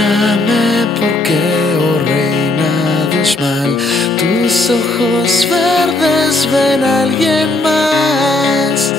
Cuéntame por qué, oh reina de Ishmael, tus ojos verdes ven a alguien más.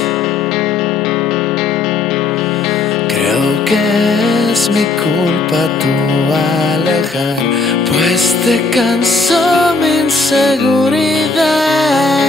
Creo que es mi culpa tu alejar, pues te cansó mi inseguridad.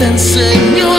dancing.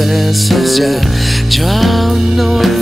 yeah ya. Yo aún no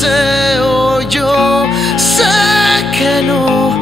deseo yo. Sé que no,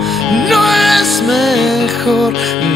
no es mejor,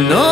no